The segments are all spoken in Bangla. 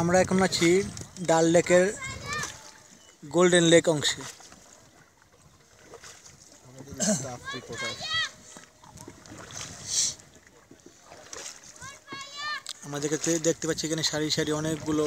আমরা এখন আছি ডাল লেকের গোল্ডেন লেক অংশে। আমাদের কাছে দেখতে পাচ্ছি এখানে সারি সারি অনেকগুলো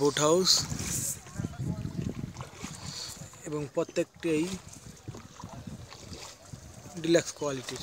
বোট হাউস এবং প্রত্যেকটাই ডিলাক্স কোয়ালিটির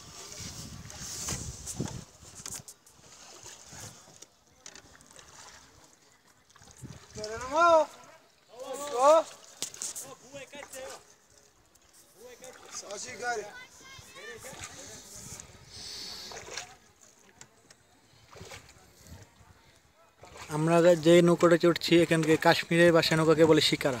আমরা যে নৌকাটা চড়ছি এখানকে কাশ্মীরের বাসা নৌকাকে বলে শিকারা।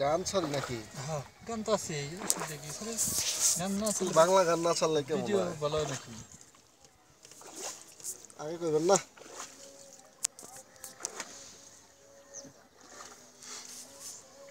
গান ছাড়ি নাকি হ্যাঁ গান তো আছে দেখি আসলে গান না আসলে বাংলা গান না ছাড়লে কেমন ভিডিও হয়? ভালো নাকি আগে কইবেন না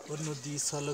ওর নদী সলক